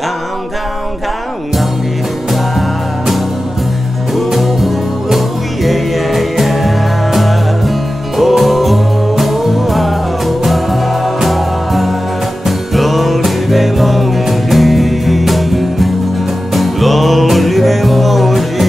down, down, down, down me the. Oh, oh, oh, yeah, yeah, yeah. Oh, oh, oh, oh. bem longe, longe, bem longe,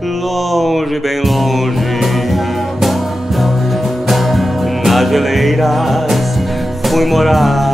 longe, bem longe. Nas geleiras fui morar.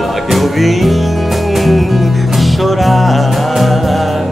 Lá que eu vim chorar.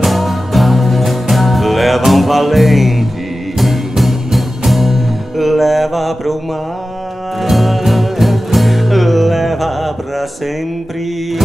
Leva um valente, leva pro mar, leva pra sempre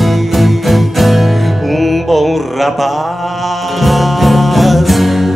um bom rapaz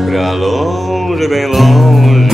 pra longe, bem longe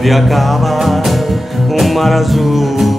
Onde acaba o mar azul.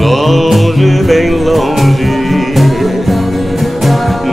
Longe, bem longe,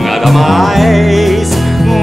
nada mais,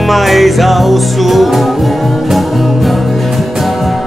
mais ao sul.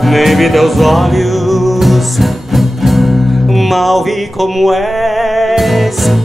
Nem vi teus olhos, mal vi como és.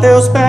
teus pés,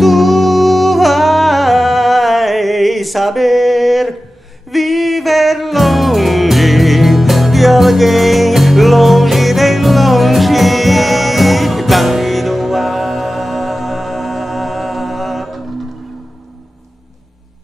tu vais saber viver longe de alguém, longe, bem longe da Iroá.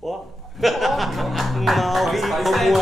Oh. Não vi como é.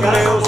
Meus